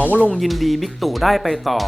อวรงค์ยินดีบิ๊กตู่ได้ไปต่อ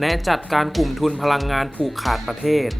แนะจัดการกลุ่มทุนพลังงานผูกขาดประเทศ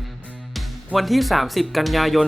วันที่ 30 กันยายน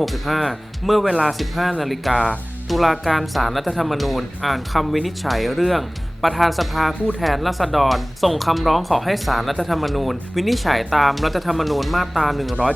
2565 เมื่อเวลา 15 นาฬิกาตุลาการศาลรัฐธรรมนูญอ่านคำวินิจฉัยเรื่อง ประธานสภาผู้แทนราษฎร ส่งคำร้องขอให้ศาลรัฐธรรมนูญ วินิจฉัยตามรัฐธรรมนูญมาตรา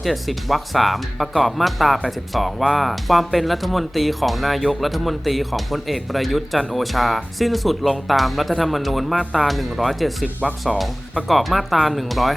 170 วรรค 3 ประกอบมาตรา 82 ว่า ความเป็นรัฐมนตรีของนายกรัฐมนตรีของพลเอกประยุทธ์จันโอชา สิ้นสุดลงตามรัฐธรรมนูญมาตรา 170 วรรค 2 ประกอบมาตรา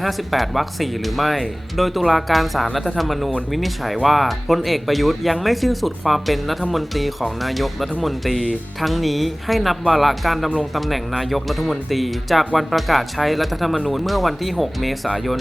158 วรรค 4 หรือไม่ โดยตุลาการศาลรัฐธรรมนูญวินิจฉัยว่าพลเอกประยุทธ์ยังไม่สิ้นสุดความเป็นรัฐมนตรีของนายกรัฐมนตรี ทั้งนี้ให้นับวาระการดำรงตำแหน่งนายกรัฐมนตรี จากวันประกาศใช้รัฐธรรมนูญเมื่อวันที่ 6 เมษายน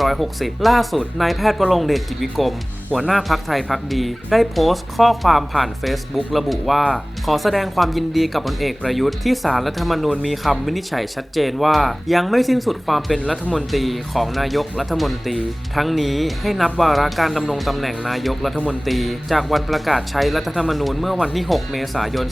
2560 ล่าสุดนายแพทย์วรงค์เดชกิจวิกรมหัวหน้าพักไทยพักดี ได้โพสต์ข้อความผ่าน Facebook ระบุว่า ขอแสดงความยินดีกับพลเอกประยุทธ์ที่สารรัฐธรรมนูญมีคำวินิจฉัยชัดเจนว่า ยังไม่สิ้นสุดความเป็นรัฐมนตรีของนายกรัฐมนตรี ทั้งนี้ให้นับวาระการดำรงตำแหน่งนายกรัฐมนตรี จากวันประกาศใช้รัฐธรรมนูญเมื่อวันที่ 6 เมษายน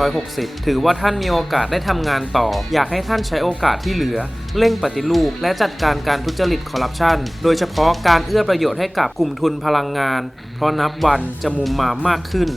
2560 ถือว่าท่านมีโอกาสได้ทำำงานต่อ อยากให้ท่านใช้โอกาสที่เหลือ เร่งปฏิรูป และจัดการการทุจริตคอร์รัปชัน โดยเฉพาะการเอื้อประโยชน์ให้กับกลุ่มทุนพลังงาน เพราะนับวันจะมุมมามากขึ้น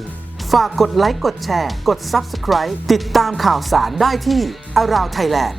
ฝากกดไลค์กดแชร์ กด Subscribe ติดตามข่าวสารได้ที่ Around Thailand